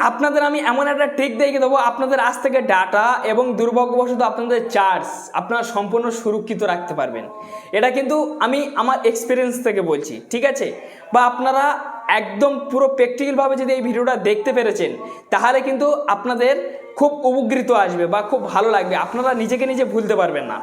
আপনাদের আমি এমন একটা ট্রিক দেখে দেবো, আপনাদের আজ থেকে ডাটা এবং দুর্ভাগ্যবশত আপনাদের চার্জ আপনারা সম্পূর্ণ সুরক্ষিত রাখতে পারবেন। এটা কিন্তু আমি আমার এক্সপিরিয়েন্স থেকে বলছি, ঠিক আছে? বা আপনারা একদম পুরো প্র্যাকটিক্যালভাবে যদি এই ভিডিওটা দেখতে পেরেছেন, তাহলে কিন্তু আপনাদের খুব উপকৃত আসবে বা খুব ভালো লাগবে। আপনারা নিজেকে নিজে ভুলতে পারবেন না।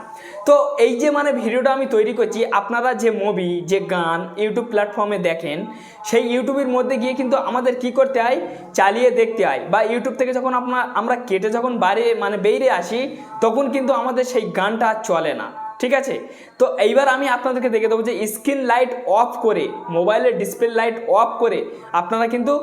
তো এই যে মানে ভিডিওটা আমি তৈরি করছি, আপনারা যে মুভি যে গান ইউটিউব প্ল্যাটফর্মে দেখেন, সেই ইউটিউবের মধ্যে গিয়ে কিন্তু আমাদের কি করতে হয়? চালিয়ে দেখতে হয়। বা ইউটিউব থেকে যখন আপনার, আমরা কেটে যখন বাইরে মানে বেরিয়ে আসি, তখন কিন্তু আমাদের সেই গানটা চলে না। ঠিক আছে? তো এইবার আমি আপনাদেরকে দেখে দেবো যে স্ক্রিন লাইট অফ করে মোবাইলের ডিসপ্লে লাইট অফ করে আপনারা কিন্তু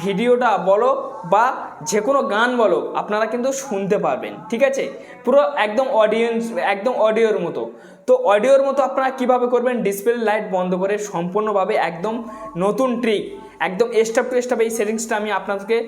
ভিডিওটা বলো বা যে কোনো গান বলো, আপনারা কিন্তু শুনতে পারবেন, ঠিক আছে? পুরো একদম অডিয়েন্স একদম অডিওর মতো। তো অডিওর মতো আপনারা কীভাবে করবেন? ডিসপ্লে লাইট বন্ধ করে সম্পূর্ণভাবে একদম নতুন ট্রিক একদম স্টেপ টু স্টেপ এই সেটিংসটা আমি আপনাদেরকে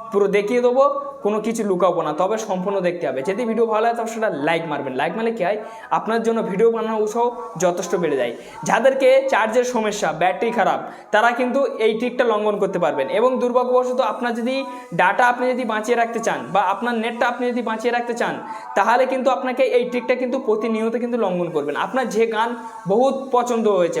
পুরো দেখিয়ে দেবো। কোনো কিছু লুকাবো না, তবে সম্পূর্ণ দেখতে হবে। যদি ভিডিও ভালো হয় তবে সেটা লাইক মারবেন। লাইক মানে কি হয়? আপনার জন্য ভিডিও বানানোর উৎসাহ যথেষ্ট বেড়ে যায়। যাদেরকে চার্জের সমস্যা ব্যাটারি খারাপ, তারা কিন্তু এই ট্রিকটা লঙ্ঘন করতে পারবেন। এবং দুর্ভাগ্যবশত আপনার যদি ডাটা আপনি যদি বাঁচিয়ে রাখতে চান, বা আপনার নেটটা আপনি যদি বাঁচিয়ে রাখতে চান, তাহলে কিন্তু আপনাকে এই ট্রিকটা কিন্তু প্রতিনিয়ত কিন্তু লঙ্ঘন করবেন। আপনার যে গান বহুত পছন্দ হয়েছে,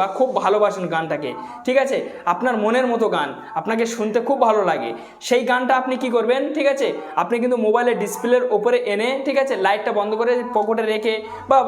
বা খুব ভালোবাসেন গানটাকে, ঠিক আছে? আপনার মনের মতো গান, আপনাকে শুনতে খুব ভালো লাগে। সেই গানটা আপনি কি করবেন, ঠিক আছে? আপনি কিন্তু মোবাইলের ডিসপ্লের ওপরে এনে, ঠিক আছে, লাইটটা বন্ধ করে পকেটে রেখে বা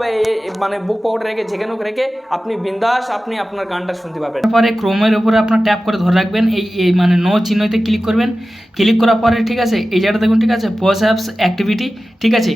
মানে বুক পকেটে রেখে, যেখানে রেখে আপনি বিন্দাস আপনি আপনার গানটা শুনতে পাবেন তারপরে ক্রোমের উপরে আপনার ট্যাপ করে ধরে রাখবেন, এই এই মানে নো চিহ্নতে ক্লিক করবেন। ক্লিক করার পরে, ঠিক আছে, এই জায়গাটা দেখুন, ঠিক আছে পজ অ্যাপস অ্যাক্টিভিটি ঠিক আছে,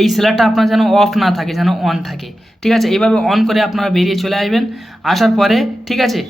এই সেলারটা আপনার যেন অফ না থাকে, যেন অন থাকে, ঠিক আছে, এইভাবে অন করে আপনারা বেরিয়ে চলে আসবেন। আসার পরে, ঠিক আছে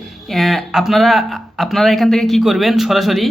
আপনারা আপনারা এখান থেকে কি করবেন, সরাসরি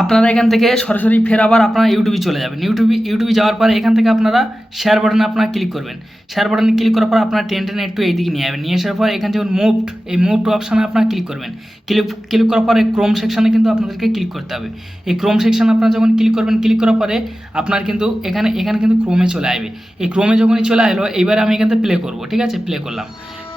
আপনারা এখান থেকে সরাসরি ফের আবার আপনারা ইউটিউবে চলে যাবেন। ইউটিউবে ইউটিউবে যাওয়ার পরে এখান থেকে আপনারা শেয়ার বাটনে আপনারা ক্লিক করবেন। শেয়ার বাটনে ক্লিক করার পর আপনারা টেন টেনে একটু এইদিকে নিয়ে যাবেন। নিয়ে আসার পর এখান থেকে মুভড এই মুভড অপশানে আপনারা ক্লিক করবেন। ক্লিক ক্লিক করার পরে ক্রোম সেকশানে কিন্তু আপনাদেরকে ক্লিক করতে হবে। এই ক্রোম সেকশানে আপনারা যখন ক্লিক করবেন ক্লিক করার পরে আপনার কিন্তু এখানে এখানে কিন্তু ক্রোমে চলে আসবে। এই ক্রোমে যখনই চলে আসলো, এইবারে আমি এখান থেকে প্লে করব, ঠিক আছে? প্লে করলাম।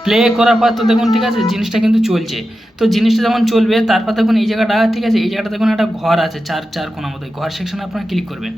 প্লে করার পর তো দেখুন, ঠিক আছে, জিনিসটা কিন্তু চলছে। তো জিনিসটা যখন চলবে, তারপর দেখুন এই জায়গাটা, ঠিক আছে, এই জায়গাটা দেখুন একটা ঘর আছে, চার চার কোনার মতো ঘর সেকশনে আপনারা ক্লিক করবেন।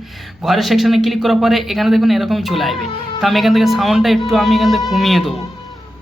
ঘরের সেকশনে ক্লিক করার পরে এখানে দেখুন এরকমই চলে আসবে। তো আমি এখান থেকে সাউন্ডটা একটু আমি এখান থেকে কমিয়ে দেবো।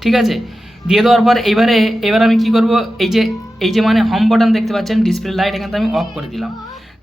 ঠিক আছে? দিয়ে দেওয়ার পর এবারে, এবার আমি কি করব? এই যে এই যে মানে হোম বাটন দেখতে পাচ্ছেন ডিসপ্লে লাইট এখান থেকে আমি অফ করে দিলাম।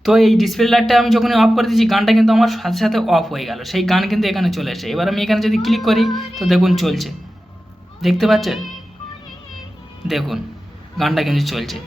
তো এই ডিসপ্লে লাইটটা আমি যখনই অফ করে দিচ্ছি গানটা কিন্তু আমার সাথে সাথে অফ হয়ে গেল। সেই গান কিন্তু এখানে চলে আসে এবার আমি এখানে যদি ক্লিক করি, তো দেখুন চলছে। দেখতে পাচ্ছেন? দেখুন, গানটা কিন্তু চলছে।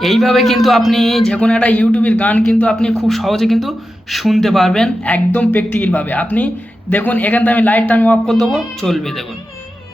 এইভাবে কিন্তু আপনি যে কোনো একটা ইউটিউবের গান কিন্তু আপনি খুব সহজে কিন্তু শুনতে পারবেন, একদম প্র্যাকটিক্যালভাবে আপনি দেখুন, এখান থেকে আমি লাইটটা আমি অফ করে দেবো, চলবে, দেখুন।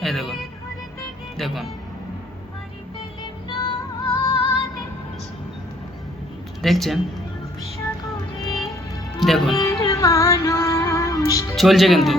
এই দেখুন দেখুন। দেখছেন? দেখুন। চলছে কিন্তু।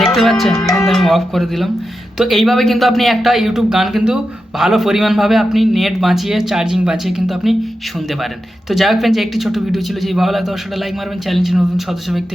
দেখতে পাচ্ছেন? এখন আমি অফ করে দিলাম। তো এইভাবে কিন্তু আপনি একটা ইউটিউব গান কিন্তু ভালো পরিমাণভাবে আপনি নেট বাঁচিয়ে চার্জিং বাঁচিয়ে কিন্তু আপনি শুনতে পারেন। তো যাই হোক ফ্রেন্ডস একটি ছোট ভিডিও ছিল, যদি ভালো লাগে তো সেটা লাইক মারবেন। চ্যালেঞ্জের নতুন সদস্য ব্যক্তি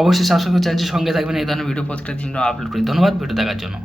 অবশ্যই সাবস্ক্রাইব করে চ্যানেলটির সঙ্গে থাকবেন। এই ধরনের ভিডিও দিন আপলোড করি। ধন্যবাদ ভিডিও দেখার জন্য।